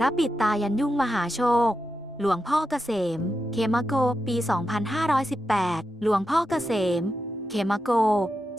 พระปิดตายันยุ่งมหาโชค หลวงพ่อเกษม เคมโก ปี 2518 หลวงพ่อเกษม เคมโก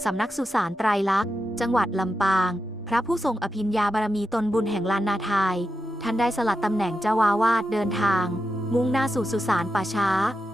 สำนักสุสานไตรลักษณ์ จังหวัดลำปาง พระผู้ทรงอภิญญาบารมีตนบุญแห่งลานนาทาย ท่านได้สลัดตำแหน่งเจ้าวาวาดเดินทาง มุ่งหน้าสู่สุสานป่าช้า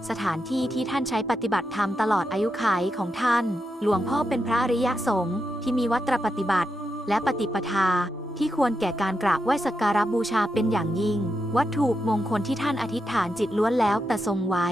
สถานที่ที่ท่านใช้ปฏิบัติธรรมตลอดอายุขัยของท่าน หลวงพ่อเป็นพระอริยสงฆ์ที่มีวัตรปฏิบัติ และปฏิปทา ที่ควรแก่การกราบไหว้สักการะบูชาเป็นอย่างยิ่ง วัตถุมงคลที่ท่านอธิษฐานจิตล้วนแล้วแต่ทรงไว้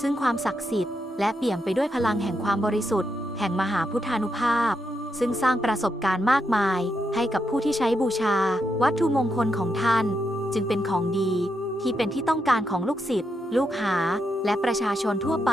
ซึ่งความศักดิ์สิทธิ์และเปี่ยมไปด้วยพลังแห่งความบริสุทธิ์ แห่งมหาพุทธานุภาพ ซึ่งสร้างประสบการณ์มากมาย ให้กับผู้ที่ใช้บูชา วัตถุมงคลของท่าน จึงเป็นของดี ที่เป็นที่ต้องการของลูกศิษย์ลูกหา และประชาชนทั่วไป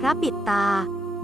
พระปิดตา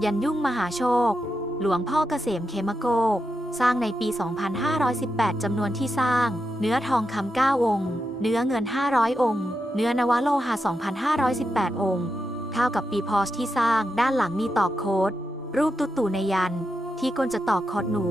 ยันยุ่งมหาโชค หลวงพ่อเกษมเคมโก สร้างในปี 2518 จำนวนที่สร้าง เนื้อทองคำ9องค์ เนื้อเงิน 500 องค์ เนื้อนวโลหะ 2,518 องค์ เท่ากับปีพอสที่สร้างด้านหลังมีตอกโคดรูปตุตูในยัน ที่ก้นจะตอกโคดหนู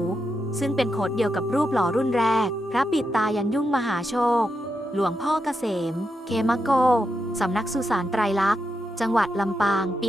ซึ่งเป็นโคดเดียวกับรูปหล่อรุ่นแรก พระปิดตายันยุ่งมหาโชค หลวงพ่อเกษม เคมโก สำนักสุสานไตรลักษณ์ จังหวัดลำปาง ปี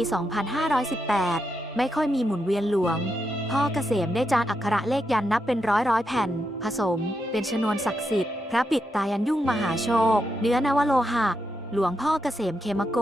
2518 ไม่ค่อยมีหมุนเวียนหลวง พ่อเกษมได้จานอักขระเลขยันนับเป็นร้อยร้อยแผ่น ผสม เป็นชนวนศักดิ์สิทธิ์ พระปิดตายันยุ่งมหาโชค เนื้อนวโลหะ หลวงพ่อเกษมเคมโก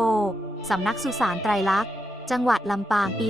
สำนักสุสานไตรลักษณ์ จังหวัดลำปางปี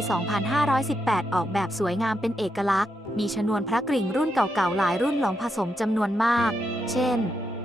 2518 ออกแบบสวยงามเป็นเอกลักษณ์ มีชนวนพระกริ่งรุ่นเก่าๆหลายรุ่นหลงผสมจำนวนมาก เช่น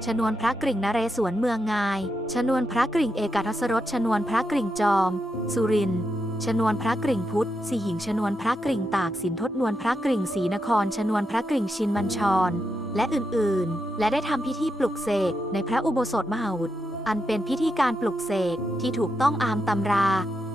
ชนวนพระกริ่งนเรศวรเมืองงาย ชนวนพระกริ่งเอกทศรสชนวนพระกริ่งจอม สุรินทร์ ชนวนพระกริ่งพุทธสีหิงชนวนพระกริ่งตากสินทดนวนพระกริ่งศรีนคร ชนวนพระกริ่งชินมัญชร และอื่นๆ และได้ทำพิธีปลุกเสกในพระอุโบสถมหาอุดอันเป็นพิธีการปลุกเสกที่ถูกต้องอามตำรา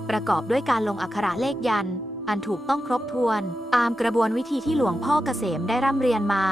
ประกอบด้วยการลงอักขระเลขยัน อันถูกต้องครบถ้วนตามกระบวนวิธีที่หลวงพ่อเกษมได้ร่ำเรียนมา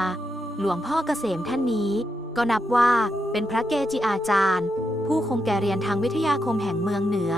หลวงพ่อเกษมท่านนี้ ก็นับว่าเป็นพระเกจิอาจารย์ ผู้คงแก่เรียนทางวิทยาคมแห่งเมืองเหนือ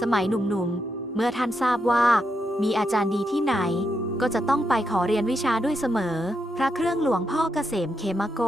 สมัยหนุ่มๆ เมื่อท่านทราบว่า มีอาจารย์ดีที่ไหน ก็จะต้องไปขอเรียนวิชาด้วยเสมอ พระเครื่องหลวงพ่อเกษมเคมโก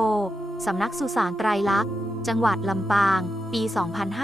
สำนักสุสานไตรลักษณ์ จังหวัดลำปาง ปี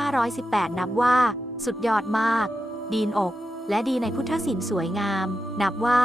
2518 นับว่า สุดยอดมาก ดีนอก และดีในพุทธศิลป์สวยงาม นับว่า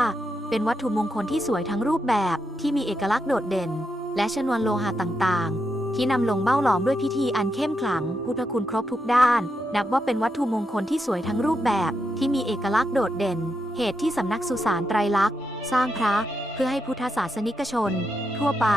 เป็นวัตถุมงคลที่สวยทั้งรูปแบบที่มีเอกลักษณ์โดดเด่น และชนวนโลหะต่างๆ ที่นำลงเบ้าหลอมด้วยพิธีอันเข้มขลัง พุทธคุณครบทุกด้าน นับว่าเป็นวัตถุมงคลที่สวยทั้งรูปแบบ ที่มีเอกลักษณ์โดดเด่น เหตุที่สำนักสุสานไตรลักษณ์ สร้างพระเพื่อให้พุทธศาสนิกชน ทั่วไป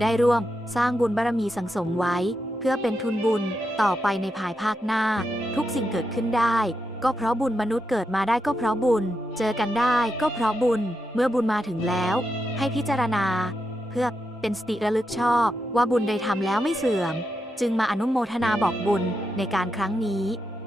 ได้ร่วม สร้างบุญบารมีสังสมไว้ เพื่อเป็นทุนบุญต่อไปในภายภาคหน้า ทุกสิ่งเกิดขึ้นได้ ก็เพราะบุญมนุษย์เกิดมาได้ก็เพราะบุญ เจอกันได้ก็เพราะบุญ เมื่อบุญมาถึงแล้ว ให้พิจารณา เพื่อ เป็นสติระลึกชอบ ว่าบุญใดทำแล้วไม่เสื่อม จึงมาอนุโมทนาบอกบุญในการครั้งนี้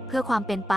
เพื่อความเป็นไป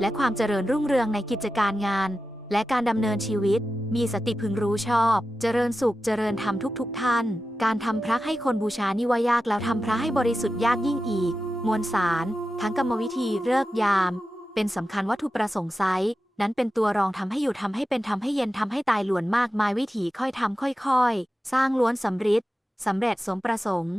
และความเจริญรุ่งเรืองในกิจการงาน และการดำเนินชีวิต มีสติพึงรู้ชอบ เจริญสุขเจริญธรรมทุกๆทท่าน การทำพระให้คนบูชานี่ว่ายากแล้วทำพระให้บริสุทธิ์ยากยิ่งอีก มวลสาร ทั้งกรรมวิธีเลิกยาม เป็นสำคัญวัตถุประสงค์ไซส์ นั้นเป็นตัวรองทำให้อยู่ทำให้เป็นทำให้เย็นทำให้ตายหลวนมากมายวิถีค่อยทำค่อยๆ สร้างล้วนสำริดสำเร็จสมประสงค์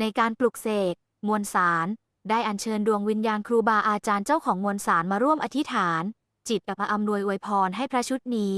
ในการปลุกเสกมวลสาร ได้อัญเชิญดวงวิญญาณครูบาอาจารย์เจ้าของมวลสารมาร่วมอธิษฐาน จิตประอำนวยอวยพรให้พระชุดนี้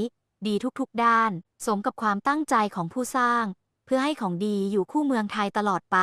ดีทุกๆด้าน สมกับความตั้งใจของผู้สร้าง เพื่อให้ของดีอยู่คู่เมืองไทยตลอดไป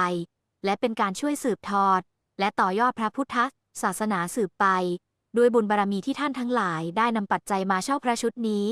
และเป็นการช่วยสืบทอด และต่อยอดพระพุทธศาสนาสืบไป ด้วยบุญบารมีที่ท่านทั้งหลายได้นำปัจจัยมาเช่าพระชุดนี้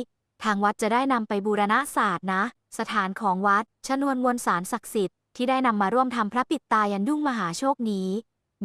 ทางวัดจะได้นำไปบูรณะศาสตร์นะ สถานของวัด ชนวนมวลสารศักดิ์สิทธิ์ที่ได้นำมาร่วมทำพระปิดตายันยุ่งมหาโชคนี้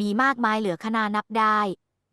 มีมากมายเหลือขนานับได้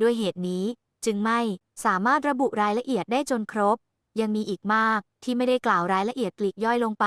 ด้วยเหตุนี้จึงไม่สามารถระบุรายละเอียดได้จนครบ ยังมีอีกมากที่ไม่ได้กล่าวรายละเอียดปลีกย่อยลงไป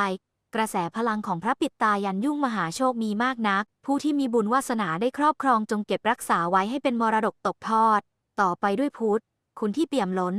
กระแสพลังของพระปิดตายันยุ่งมหาโชคมีมากนัก ผู้ที่มีบุญวาสนาได้ครอบครองจงเก็บรักษาไว้ให้เป็นมรดกตกทอด ต่อไปด้วยพุทธคุณที่เปี่ยมล้น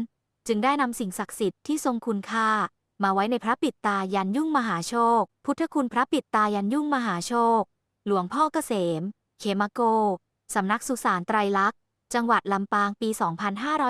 จึงได้นำสิ่งศักดิ์สิทธิ์ที่ทรงคุณค่า มาไว้ในพระปิดตายันยุ่งมหาโชค พุทธคุณพระปิดตายันยุ่งมหาโชค หลวงพ่อเกษม เขมโก สำนักสุสานไตรลักษณ์ จังหวัดลำปางปี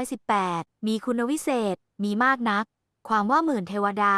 2518 มีคุณวิเศษ มีมากนัก ความว่าหมื่นเทวดา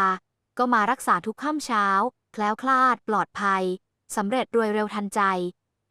ก็มารักษาทุกค่ำเช้า แคล้วคลาด ปลอดภัย สำเร็จรวยเร็วทันใจ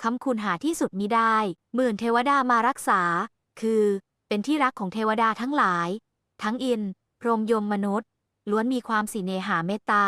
คำคุณหาที่สุดมิได้ หมื่นเทวดามารักษา คือ เป็นที่รักของเทวดาทั้งหลาย ทั้งอิน พรหมยมมนุษย์ ล้วนมีความสีเนหาเมตตา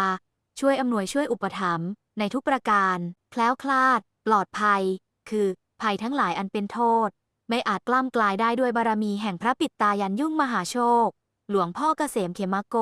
ช่วยอำนวยช่วยอุปถัมภ์ในทุกประการ แคล้วคลาด ปลอดภัย คือ ภัยทั้งหลายอันเป็นโทษ ไม่อาจกล้ำกลายได้ด้วยบารมีแห่งพระปิดตายันยุ่งมหาโชค หลวงพ่อเกษมเขมโก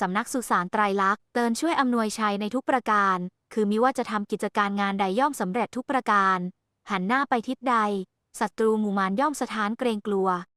สำนักสุสานไตรลักษณ์เตือนช่วยอำนวยชัยในทุกประการ คือมิว่าจะทำกิจการงานใดย่อมสำเร็จทุกประการ หันหน้าไปทิศใด ศัตรูหมู่มารย่อมสถานเกรงกลัว